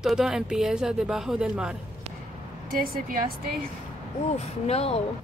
Todo empieza debajo del mar. ¿Te? Uf, no.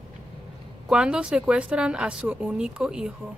Cuando secuestran a su único hijo.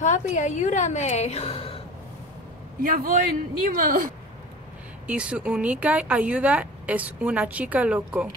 Papi, ayúdame. Ya voy, Nemo. Y su única ayuda es una chica loco.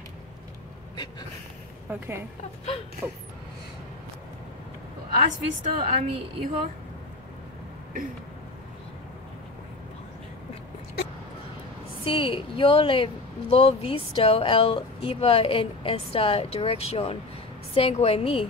Okay. ¿Has visto a mi hijo? Sí, yo le lo visto. Él iba en esta dirección. Sigue mí.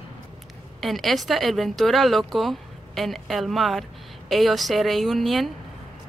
En esta aventura loco en el mar, ellos se reúnen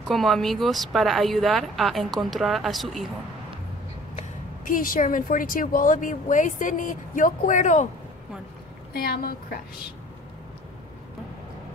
como amigos para ayudar a encontrar a su hijo. P. Sherman 42 Wallaby Way, Sydney. Yo acuerdo. One. Me llamo Crush.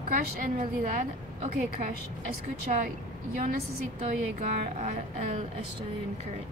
Crush en realidad. Ok, Crush, escucha, yo necesito llegar al estadio en Current.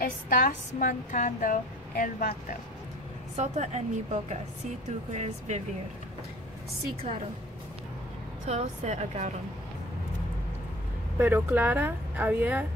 Estás matando el vato. Salta en mi boca si tú quieres vivir. Sí, claro. Todos se agarran. Pero Clara había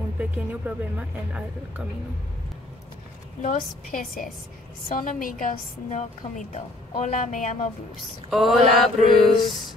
un pequeño problema en el camino. Los peces son amigos no comido. Hola, me llamo Bruce. Hola, Bruce.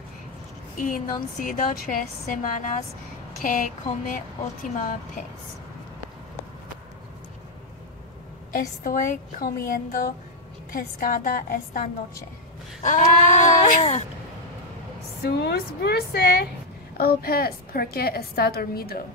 Y no han sido tres semanas que come última pez. Estoy comiendo pescada esta noche. Ah! Sus Bruce. El pez, porque está dormido.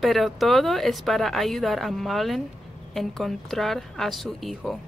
Pero todo es para ayudar a Marlon a encontrar a su hijo.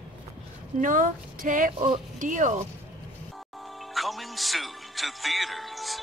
No te odio. Coming soon to theaters.